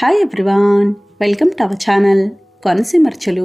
Hi everyone welcome to our channel కొనసీమర్చలు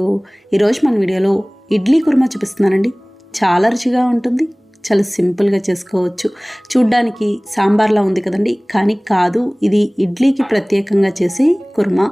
ఈరోజు మన వీడియోలో ఇడ్లీ కుర్మా చూపిస్తున్నానండి. చాలా రుచిగా ఉంటుంది చాలా సింపుల్గా చేసుకోవచ్చు. చూడ్డానికి సాంబార్లా ఉంది కదండి కానీ కాదు ఇది ఇడ్లీకి ప్రత్యేకంగా చేసే కుర్మా.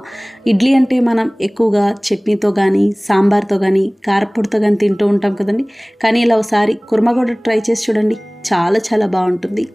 ఇడ్లీ అంటే మనం ఎక్కువగా చట్నీతో కానీ సాంబార్తో కానీ కారపొడితో కానీ తింటూ ఉంటాం కదండి. కానీ ఇలా ఒకసారి కుర్మా కూడా ట్రై చేసి చూడండి చాలా చాలా బాగుంటుంది.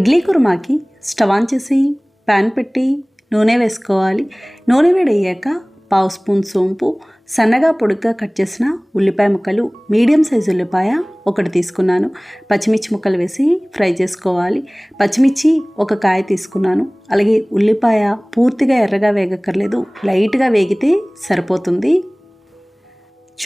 ఇడ్లీ కుర్మాకి స్టవ్ ఆన్ చేసి ప్యాన్ పెట్టి నూనె వేసుకోవాలి. నూనె వేడయ్యాక పావు స్పూన్ సోంపు సన్నగా పొడుగ్గా కట్ చేసిన ఉల్లిపాయ ముక్కలు మీడియం సైజు ఉల్లిపాయ ఒకటి తీసుకున్నాను. పచ్చిమిర్చి ముక్కలు వేసి ఫ్రై చేసుకోవాలి. పచ్చిమిర్చి ఒక కాయ తీసుకున్నాను. అలాగే ఉల్లిపాయ పూర్తిగా ఎర్రగా వేగక్కర్లేదు. లైట్గా వేగితే సరిపోతుంది.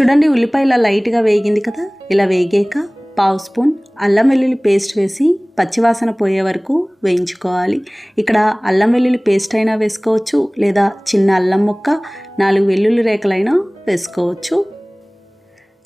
చూడండి ఉల్లిపాయ ఇలా లైట్గా వేగింది కదా? ఇలా వేగాక పావు స్పూన్ అల్లం వెల్లుల్లి పేస్ట్ వేసి పచ్చివాసన పోయే వరకు వేయించుకోవాలి. ఇక్కడ అల్లం వెల్లుల్లి పేస్ట్ అయినా వేసుకోవచ్చు లేదా చిన్న అల్లం ముక్క నాలుగు వెల్లుల్లి రేకలైనా వేసుకోవచ్చు.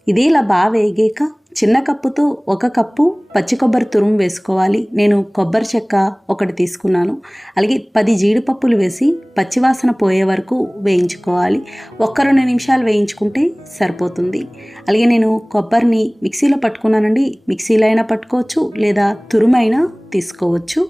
ఇది ఇలా బాగా వేగాక చిన్న కప్పుతో ఒక కప్పు పచ్చి కొబ్బరి తురుము వేసుకోవాలి. నేను కొబ్బరి చెక్క ఒకటి తీసుకున్నాను. అలాగే పది జీడిపప్పులు వేసి పచ్చివాసన పోయే వరకు వేయించుకోవాలి. ఒక్క రెండు నిమిషాలు వేయించుకుంటే సరిపోతుంది. అలాగే నేను కొబ్బరిని మిక్సీలో పట్టుకున్నానండి. మిక్సీలో అయినా పట్టుకోవచ్చు లేదా తురుమైనా తీసుకోవచ్చు.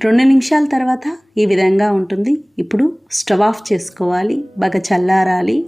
రెండు నిమిషాల తర్వాత ఈ విధంగా ఉంటుంది. ఇప్పుడు స్టవ్ ఆఫ్ చేసుకోవాలి. బాగా చల్లారాలి.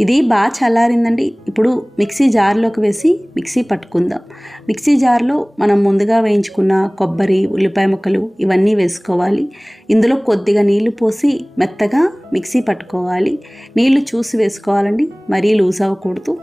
ఇది బాగా చల్లారిందండి. ఇప్పుడు మిక్సీ జార్లోకి వేసి మిక్సీ పట్టుకుందాం. మిక్సీ జార్లో మనం ముందుగా వేయించుకున్న కొబ్బరి ఉల్లిపాయ ముక్కలు ఇవన్నీ వేసుకోవాలి. ఇందులో కొద్దిగా నీళ్ళు పోసి మెత్తగా మిక్సీ పట్టుకోవాలి. నీళ్ళు చూసి వేసుకోవాలండి. మరీ లూజ్ అవ్వకూడదు.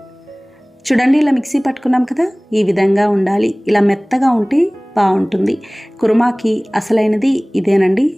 చూడండి ఇలా మిక్సీ పట్టుకున్నాం కదా? ఈ విధంగా ఉండాలి. ఇలా మెత్తగా ఉంటే బాగుంటుంది. కుర్మాకి అసలైనది ఇదేనండి.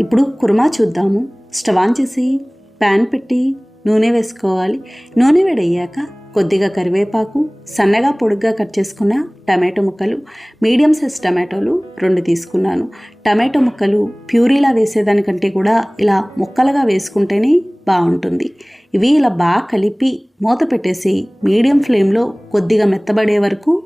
ఇప్పుడు కుర్మా చూద్దాము. స్టవ్ ఆన్ చేసి ప్యాన్ పెట్టి నూనె వేసుకోవాలి. నూనె వేడయ్యాక కొద్దిగా కరివేపాకు సన్నగా పొడుగ్గా కట్ చేసుకున్న టమాటో ముక్కలు మీడియం సైజ్ టమాటోలు రెండు తీసుకున్నాను. టమాటో ముక్కలు ప్యూరీలా వేసేదానికంటే కూడా ఇలా ముక్కలుగా వేసుకుంటేనే బాగుంటుంది. ఇవి ఇలా బాగా కలిపి మూత పెట్టేసి మీడియం ఫ్లేమ్లో కొద్దిగా మెత్తబడే వరకు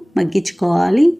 మగ్గించుకోవాలి.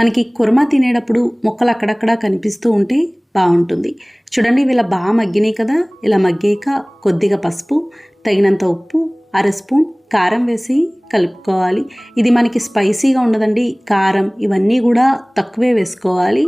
మనకి కుర్మా తినేటప్పుడు మొక్కలు అక్కడక్కడ కనిపిస్తూ ఉంటే బాగుంటుంది. చూడండి ఇవి ఇలా బాగా మగ్గినాయి కదా. ఇలా మగ్గాక కొద్దిగా పసుపు తగినంత ఉప్పు అర స్పూన్ కారం వేసి కలుపుకోవాలి. ఇది మనకి స్పైసీగా ఉండదండి. కారం ఇవన్నీ కూడా తక్కువే వేసుకోవాలి.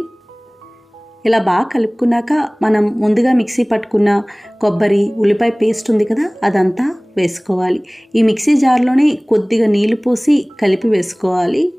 ఇలా బాగా కలుపుకున్నాక మనం ముందుగా మిక్సీ పట్టుకున్న కొబ్బరి ఉల్లిపాయ పేస్ట్ ఉంది కదా అదంతా వేసుకోవాలి. ఈ మిక్సీ జార్లోనే కొద్దిగా నీళ్ళు పోసి కలిపి వేసుకోవాలి.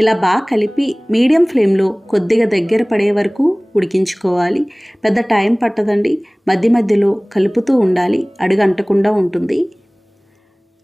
ఇలా బాగా కలిపి మీడియం ఫ్లేమ్లో కొద్దిగా దగ్గర పడే వరకు ఉడికించుకోవాలి. పెద్ద టైం పట్టదండి. మధ్య మధ్యలో కలుపుతూ ఉండాలి. అడుగు అంటకుండా ఉంటుంది.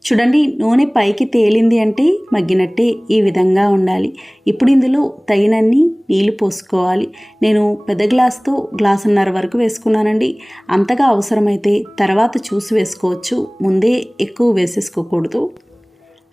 చూడండి నూనె పైకి తేలింది అంటే మగ్గినట్టే ఈ విధంగా ఉండాలి. ఇప్పుడు ఇందులో తగినన్ని నీళ్ళు పోసుకోవాలి. నేను పెద్ద గ్లాస్తో గ్లాసున్నర వరకు వేసుకున్నానండి. అంతగా అవసరమైతే తర్వాత చూసి వేసుకోవచ్చు. ముందే ఎక్కువ వేసేసుకోకూడదు.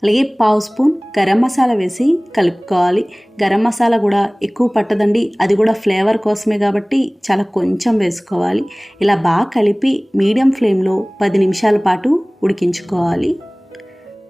అలాగే పావు స్పూన్ గరం మసాలా వేసి కలుపుకోవాలి. గరం మసాలా కూడా ఎక్కువ పట్టదండి. అది కూడా ఫ్లేవర్ కోసమే కాబట్టి చాలా కొంచెం వేసుకోవాలి. ఇలా బాగా కలిపి మీడియం ఫ్లేమ్లో పది నిమిషాల పాటు ఉడికించుకోవాలి.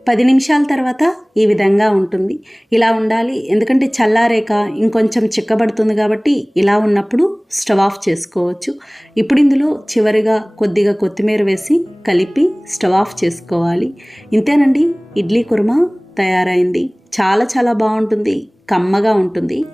పది నిమిషాల తర్వాత ఈ విధంగా ఉంటుంది. ఇలా ఉండాలి. ఎందుకంటే చల్లారేక ఇంకొంచెం చిక్కబడుతుంది కాబట్టి ఇలా ఉన్నప్పుడు స్టవ్ ఆఫ్ చేసుకోవచ్చు. ఇప్పుడు ఇందులో చివరిగా కొద్దిగా కొత్తిమీర వేసి కలిపి స్టవ్ ఆఫ్ చేసుకోవాలి. ఇంతేనండి. ఇడ్లీ కుర్మా తయారైంది. చాలా చాలా బాగుంటుంది. కమ్మగా ఉంటుంది.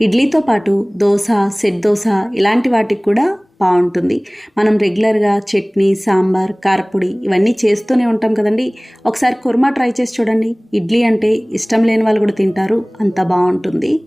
ఇడ్లీతో పాటు దోశ సెట్ దోశ ఇలాంటి వాటికి కూడా బాగుంటుంది. మనం రెగ్యులర్గా చట్నీ సాంబార్ కారపొడి ఇవన్నీ చేస్తూనే ఉంటాం కదండి. ఒకసారి కుర్మా ట్రై చేసి చూడండి. ఇడ్లీ అంటే ఇష్టం లేని వాళ్ళు కూడా తింటారు. అంత బాగుంటుంది.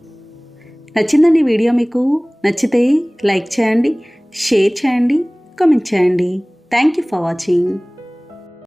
నచ్చిందండి వీడియో మీకు? నచ్చితే లైక్ చేయండి షేర్ చేయండి కామెంట్ చేయండి. Thank you for watching.